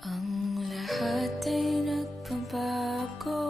Ang lahat ay nagpabago.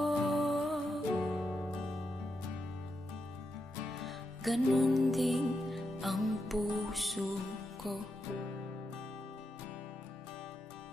Ganon din ang puso ko.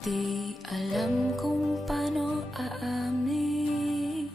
Di alam kung paano aamin.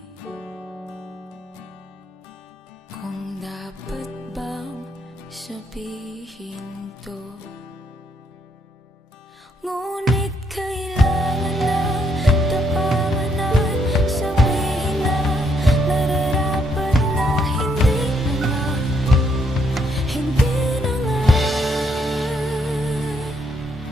Kung dapat bang sabihin to.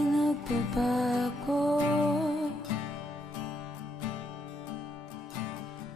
Nagbabago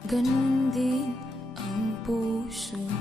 Ganun din ang puso